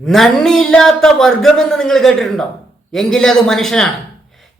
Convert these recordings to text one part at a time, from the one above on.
നന്ദിയില്ലാത്ത വർഗമെന്ന് നിങ്ങൾ കേട്ടിട്ടുണ്ടോ? എങ്കിലും അത് മനുഷ്യനാണ്.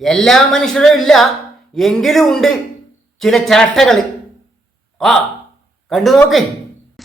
എല്ലാ മനുഷ്യരും ഇല്ല എങ്കിലും ഉണ്ട് ചില ചേട്ടകൾ ആ കണ്ടു നോക്കേ.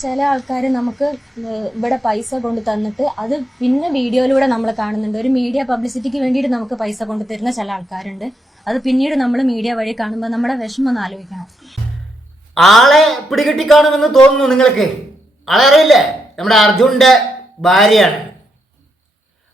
ചില ആൾക്കാർ നമുക്ക് ഇവിടെ പൈസ കൊണ്ട് തന്നിട്ട് അത് പിന്നെ വീഡിയോയിലൂടെ നമ്മൾ കാണുന്നുണ്ട്. ഒരു മീഡിയ പബ്ലിസിറ്റിക്ക് വേണ്ടിയിട്ട് നമുക്ക് പൈസ കൊണ്ട് തരുന്ന ചില ആൾക്കാരുണ്ട്. അത് പിന്നീട് നമ്മൾ മീഡിയ വഴി കാണുമ്പോൾ നമ്മുടെ വിഷമം ഒന്ന് ആലോചിക്കണം. ആളെ പിടികിട്ടി കാണുമെന്ന് തോന്നുന്നു നിങ്ങൾക്ക് ആളെ അറിയില്ലേ? നമ്മുടെ അർജുന്റെ ഭാര്യയാണ്.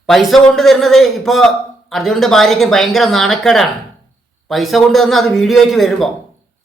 പൈസ കൊണ്ട് തരുന്നത് ഇപ്പോൾ അർജുനന്റെ ഭാര്യയ്ക്ക് ഭയങ്കര നാണക്കേടാണ്. പൈസ കൊണ്ട് തന്ന് അത് വീഡിയോ ആയിട്ട് വരുമ്പോൾ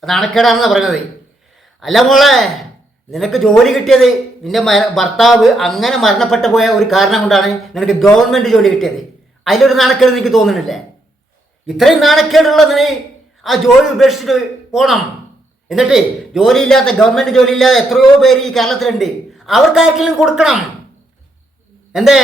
നാണക്കേടാണെന്നാണ് പറയുന്നത് അല്ല മോളെ നിനക്ക് ജോലി കിട്ടിയത് നിന്റെ ഭർത്താവ് അങ്ങനെ മരണപ്പെട്ടു പോയ ഒരു കാരണം കൊണ്ടാണ് നിനക്ക് ഗവൺമെന്റ് ജോലി കിട്ടിയത്. അതിലൊരു നാണക്കേട് എനിക്ക് തോന്നുന്നില്ലേ? ഇത്രയും നാണക്കേടുള്ളതിന് ആ ജോലി ഉപേക്ഷിച്ചിട്ട് പോകണം എന്നിട്ട് ജോലിയില്ലാത്ത ഗവൺമെന്റ് ജോലിയില്ലാതെ എത്രയോ പേര് ഈ കേരളത്തിലുണ്ട്. അവർക്കാർക്കെങ്കിലും കൊടുക്കണം. എന്തേ?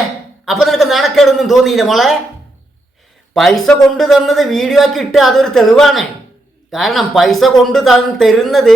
അപ്പം നിനക്ക് നാണക്കേടൊന്നും തോന്നിയില്ല മോളെ? പൈസ കൊണ്ടു തന്നത് വീഡിയോ ആക്കി ഇട്ട് അതൊരു തെളിവാണ്. കാരണം പൈസ കൊണ്ടു തരുന്നത്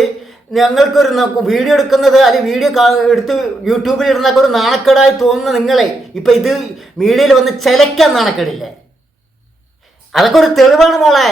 ഞങ്ങൾക്കൊരു വീഡിയോ എടുക്കുന്നത് അല്ലെങ്കിൽ വീഡിയോ എടുത്ത് യൂട്യൂബിൽ ഇടുന്നൊക്കെ ഒരു നാണക്കേടായി തോന്നുന്ന നിങ്ങളെ. ഇപ്പം ഇത് മീഡിയയിൽ വന്ന് ചിലയ്ക്കാൻ നാണക്കേടില്ലേ? അതൊക്കെ ഒരു തെളിവാണ് മോളെ.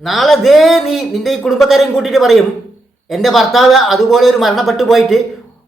നാളെ ദേ നീ നിന്റെ ഈ കുടുംബക്കാരെയും കൂട്ടിയിട്ട് പറയും. എന്റെ ഭർത്താവ് അതുപോലെ ഒരു മരണപ്പെട്ടു പോയിട്ട്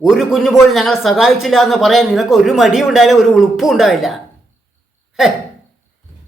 ഒരു കുഞ്ഞു പോലും ഞങ്ങളെ സഹായിച്ചില്ല എന്ന് പറയാൻ നിനക്ക് ഒരു മടിയും ഉണ്ടായാലും ഒരു ഉളുപ്പും ഉണ്ടാവില്ല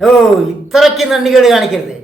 ഓ ഇത്രയ്ക്ക് നന്ദികേട് കാണിക്കരുത്.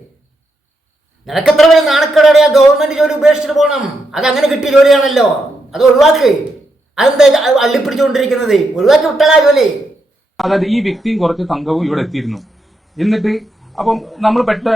നിനക്ക് എത്ര നാണക്കേടാണ് ആ ഗവൺമെന്റ് ജോലി ഉപേക്ഷിച്ചിട്ട് പോകണം അത് അങ്ങനെ കിട്ടിയ ജോലിയാണല്ലോ. അത് ഒഴിവാക്ക്. അതെന്താ അത് അള്ളിപ്പിടിച്ചുകൊണ്ടിരിക്കുന്നത്? ഒഴിവാക്കി വിട്ടാലാ ജോലി. അതായത് ഈ വ്യക്തിയും കുറച്ച് സംഘവും ഇവിടെ എത്തിയിരുന്നു. എന്നിട്ട് അപ്പം നമ്മൾ പെട്ട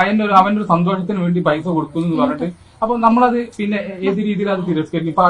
അതിന്റെ ഒരു അവന്റെ ഒരു സന്തോഷത്തിന് വേണ്ടി പൈസ കൊടുക്കുന്നു എന്ന് പറഞ്ഞിട്ട് അപ്പൊ നമ്മളത് പിന്നെ ഏത് രീതിയിൽ അത് തിരസ്കരിക്കും?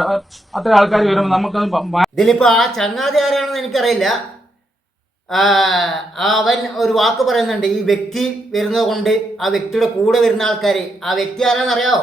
അത്ര ആൾക്കാർ വരുമ്പോൾ നമുക്ക് ഇതിലിപ്പോ ആ ചങ്ങാതി ആരാണെന്ന് എനിക്കറിയില്ല. അവൻ ഒരു വാക്ക് പറയുന്നുണ്ട്. ഈ വ്യക്തി വരുന്നത് കൊണ്ട് ആ വ്യക്തിയുടെ കൂടെ വരുന്ന ആൾക്കാർ ആ വ്യക്തി ആരാന്നറിയാവോ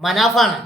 മനാഫാണ്.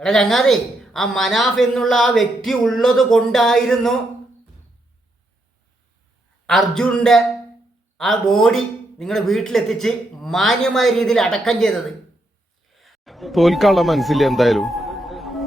എടാ ചങ്ങാതി ആ മനാഫ് എന്നുള്ള ആ വ്യക്തി ഉള്ളത് കൊണ്ടായിരുന്നു അർജുന്റെ ആ ബോഡി നിങ്ങളുടെ വീട്ടിലെത്തിച്ച് മാന്യമായ രീതിയിൽ അടക്കം ചെയ്തത്. തോൽക്കാനുള്ള മനസ്സില്ല എന്തായാലും.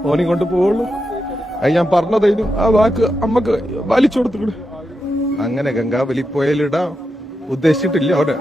ഓനെ കൊണ്ട് പോവുള്ളൂ. അത് ഞാൻ പറഞ്ഞതായാലും ആ വാക്ക് അമ്മയ്ക്ക് വലിച്ചു കൊടുത്തു അങ്ങനെ ഗംഗാവലി പോയാലിടാ ഉദ്ദേശിച്ചിട്ടില്ല അവനെ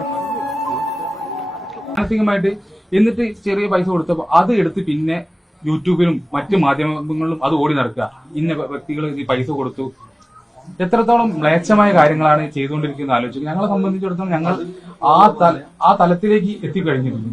മാനസികമായിട്ട് എന്നിട്ട് ചെറിയ പൈസ കൊടുത്തപ്പോൾ അത് എടുത്ത് പിന്നെ യൂട്യൂബിലും മറ്റ് മാധ്യമങ്ങളിലും അത് ഓടി നടക്കുക. ഇന്ന വ്യക്തികൾ ഈ പൈസ കൊടുത്തു. എത്രത്തോളം മ്ലേച്ഛമായ കാര്യങ്ങളാണ് ചെയ്തുകൊണ്ടിരിക്കുന്നത് ആലോചിക്കുക ഞങ്ങളെ സംബന്ധിച്ചിടത്തോളം ഞങ്ങൾ ആ തല ആ തലത്തിലേക്ക് എത്തിക്കഴിഞ്ഞിരുന്നു.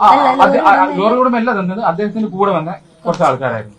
ആ, അത് ആ, ആ, ലോറി കൂടെ അല്ല തന്നത് അദ്ദേഹത്തിന്റെ കൂടെ വന്ന കുറച്ച് ആൾക്കാരായിരുന്നു.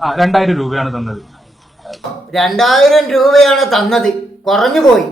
ആ രണ്ടായിരം രൂപയാണ് തന്നത്. രണ്ടായിരം രൂപയാണ് തന്നത്. കുറഞ്ഞു പോയി.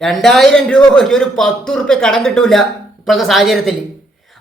രണ്ടായിരം രൂപ പോയിട്ട് ഒരു പത്ത് ഉറുപ്പ്യ കടം കിട്ടൂല ഇപ്പോഴത്തെ സാഹചര്യത്തിൽ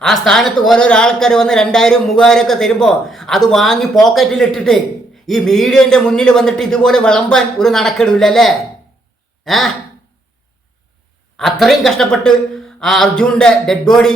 ആ സ്ഥാനത്ത് ഓരോരോ ആൾക്കാർ വന്ന് രണ്ടായിരം മൂവായിരം ഒക്കെ തരുമ്പോൾ അത് വാങ്ങി പോക്കറ്റിൽ ഇട്ടിട്ട് ഈ മീഡിയന്റെ മുന്നിൽ വന്നിട്ട് ഇതുപോലെ വിളമ്പാൻ ഒരു നടക്കിടില്ല അല്ലേ? ഏ? അത്രയും കഷ്ടപ്പെട്ട് ആ അർജുന്റെ ഡെഡ് ബോഡി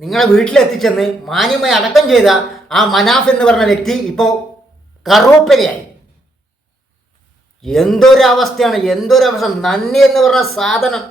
നിങ്ങളെ വീട്ടിലെത്തിച്ചെന്ന് മാന്യമായി അടക്കം ചെയ്ത ആ മനാഫ് എന്ന് പറഞ്ഞ വ്യക്തി ഇപ്പോൾ കറുവപ്പരയായി എന്തൊരവസ്ഥയാണ് എന്തൊരവസ്ഥ? നന്ദി എന്ന് പറഞ്ഞ സാധനം.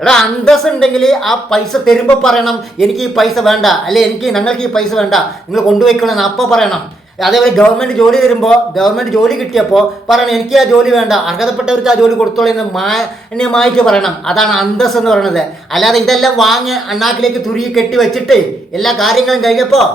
എടാ അന്തസ് ഉണ്ടെങ്കിൽ ആ പൈസ തരുമ്പോൾ പറയണം എനിക്ക് ഈ പൈസ വേണ്ട അല്ലെ എനിക്ക് ഞങ്ങൾക്ക് ഈ പൈസ വേണ്ട നിങ്ങൾ കൊണ്ടുപോയിക്കണമെന്ന് അപ്പോൾ പറയണം. അതേപോലെ ഗവൺമെന്റ് ജോലി തരുമ്പോൾ ഗവൺമെന്റ് ജോലി കിട്ടിയപ്പോൾ പറയണം എനിക്ക് ആ ജോലി വേണ്ട അർഹതപ്പെട്ടവർക്ക് ആ ജോലി കൊടുത്തോളൂ എന്ന് മാന്യമായിട്ട് പറയണം. അതാണ് അന്തസ് എന്ന് പറയുന്നത്. അല്ലാതെ ഇതെല്ലാം വാങ്ങി അണ്ണാക്കിലേക്ക് തുരുകി കെട്ടി വെച്ചിട്ട് എല്ലാ കാര്യങ്ങളും കഴിഞ്ഞപ്പോൾ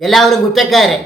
എല്ലാവരും കുറ്റക്കാരെ.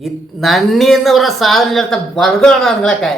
ഈ നന്ദി എന്ന് പറഞ്ഞ സാധനം ഇല്ലാത്ത വർഗമാണ് നിങ്ങളൊക്കെ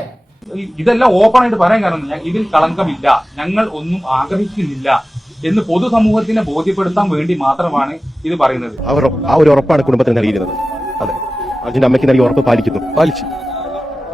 ഇതെല്ലാം ഓപ്പൺ ആയിട്ട് പറയാൻ കാരണം ഇതിൽ കളങ്കമില്ല. ഞങ്ങൾ ഒന്നും ആഗ്രഹിക്കുന്നില്ല എന്ന് പൊതുസമൂഹത്തിനെ ബോധ്യപ്പെടുത്താൻ വേണ്ടി മാത്രമാണ് ഇത് പറയുന്നത്. അവർ ആ ഒരു ഉറപ്പാണ് കുടുംബത്തിന് നൽകിയിരുന്നത്. അതെ. അർജുന്റെ അമ്മയ്ക്ക് നൽകിയ ഉറപ്പ് പാലിക്കുന്നു. പാലിച്ചു.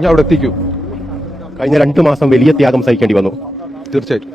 ഞാൻ അവിടെ എത്തിക്കൂ. കഴിഞ്ഞ രണ്ടു മാസം വലിയ ത്യാഗം സഹിക്കേണ്ടി വന്നു. തീർച്ചയായിട്ടും.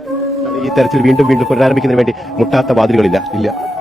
ഈ തെരച്ചിൽ വീണ്ടും വീണ്ടും പുനരാരംഭിക്കുന്നതിന് വേണ്ടി മുട്ടാത്ത വാതിലുകളില്ല. ഇല്ല.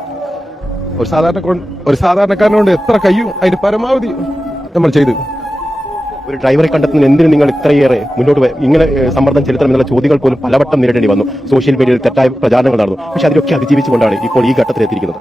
ഒരു സാധാരണ ഒരു സാധാരണക്കാരനോട് എത്ര കയ്യും അതിന് പരമാവധി നമ്മൾ ചെയ്തു. ഒരു ഡ്രൈവറെ കണ്ടെത്തുന്ന എന്തിന് നിങ്ങൾ ഇത്രയേറെ മുന്നോട്ട് ഇങ്ങനെ സമ്മർദ്ദം ചെലുത്തണം എന്നുള്ള ചോദ്യങ്ങൾ പോലും പലവട്ടം നേരിടേണ്ടി വന്നു. സോഷ്യൽ മീഡിയയിൽ തെറ്റായ പ്രചാരണങ്ങൾ നടന്നു. പക്ഷെ അതിലൊക്കെ അതിജീവിച്ചുകൊണ്ടാണ് ഇപ്പോൾ ഈ ഘട്ടത്തിൽ എത്തിയിരിക്കുന്നത്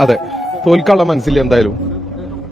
അതെ. തോൽക്കാനുള്ള മനസ്സില്ല എന്തായാലും.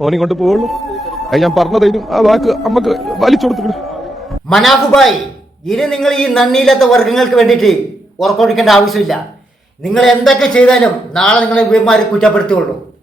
ഓനെ കൊണ്ട് പോവുള്ളൂ. ഞാൻ പറഞ്ഞതായിരുന്നു ആ വാക്ക് അമ്മയ്ക്ക് വലിച്ചു കൊടുത്തു മനാഫ് ഇനി നിങ്ങൾ ഈ നന്ദിയില്ലാത്ത വർഗങ്ങൾക്ക് വേണ്ടിയിട്ട് ഉറക്കൊഴിക്കേണ്ട ആവശ്യമില്ല. നിങ്ങൾ എന്തൊക്കെ ചെയ്താലും നാളെ നിങ്ങളെ ഇവന്മാർ കുറ്റപ്പെടുത്തുകയുള്ളൂ.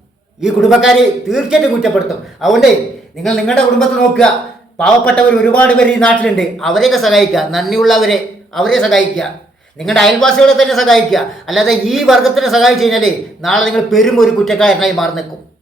ഈ കുടുംബക്കാർ തീർച്ചയായിട്ടും കുറ്റപ്പെടുത്തും. അതുകൊണ്ട് നിങ്ങൾ നിങ്ങളുടെ കുടുംബത്തിൽ നോക്കുക. പാവപ്പെട്ടവർ ഒരുപാട് പേര് ഈ നാട്ടിലുണ്ട്. അവരെയൊക്കെ സഹായിക്കുക. നന്ദിയുള്ളവരെ അവരെ സഹായിക്കുക. നിങ്ങളുടെ അയൽവാസികളെ തന്നെ സഹായിക്കുക. അല്ലാതെ ഈ വർഗത്തിനെ സഹായിച്ചു കഴിഞ്ഞാൽ നാളെ നിങ്ങൾ പെരും ഒരു കുറ്റക്കാരനായി മാറി നിൽക്കും.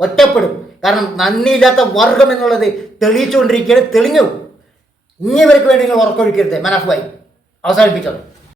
ഒറ്റപ്പെടും. കാരണം നന്ദിയില്ലാത്ത വർഗം എന്നുള്ളത് തെളിയിച്ചുകൊണ്ടിരിക്കുകയാണ്. തെളിഞ്ഞു ഇനി ഇവർക്ക് വേണ്ടി നിങ്ങൾ ഉറക്കൊഴിക്കരുത്. മനസ്സായി അവസാനിപ്പിച്ചോളൂ.